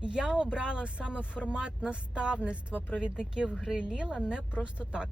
Я обрала саме формат наставництва провідників гри Ліла не просто так.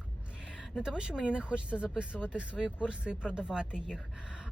Не тому, що мені не хочеться записувати свої курси і продавати їх,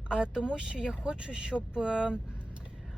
а тому, що я хочу, щоб е,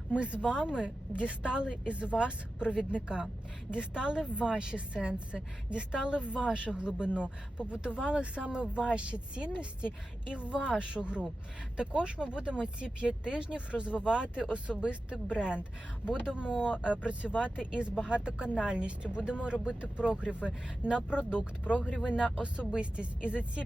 ми з вами дістали із вас провідника, дістали ваші сенси, дістали вашу глибину, побудували саме ваші цінності і вашу гру. Також ми будемо ці п'ять тижнів розвивати особистий бренд, будемо е, працювати із багатоканальністю, будемо робити прогріви на продукт, прогріви на особистість. І за ці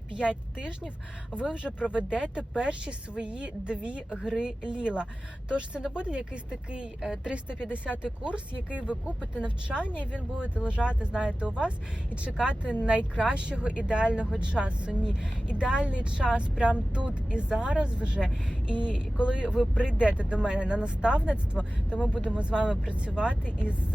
п'ять тижнів ви вже проведете перші свої дві гри Ліла. Тож це не буде якийсь такий е, 350 курс, який ви купите навчання, і він буде лежати, знаєте, у вас і чекати найкращого ідеального часу. Ні, ідеальний час прямо тут і зараз вже. І коли ви прийдете до мене на наставництво, то ми будемо з вами працювати із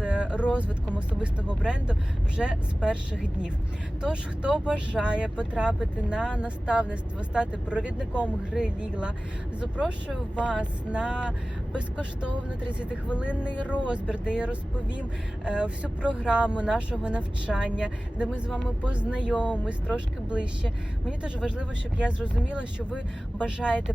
е, розвитком особистого бренду вже з перших днів. Тож, хто бажає потрапити на наставництво, стати провідником гри Ліла, запрошую вас на безкоштовно 30-хвилинний розбір, де я розповім е, всю програму нашого навчання, де ми з вами познайомимось трошки ближче. Мені дуже важливо, щоб я зрозуміла, що ви бажаєте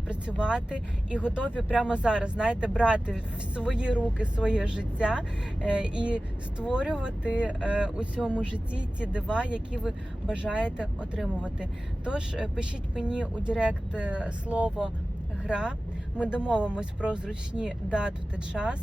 працювати і готові прямо зараз, знаєте, брати в свої руки своє життя е, і створювати е, у цьому житті ті дива, які ви бажаєте отримувати. Тож е, пишіть мені у Директ слово гра. Ми домовимось про зручні дату та час,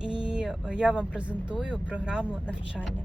і я вам презентую програму навчання.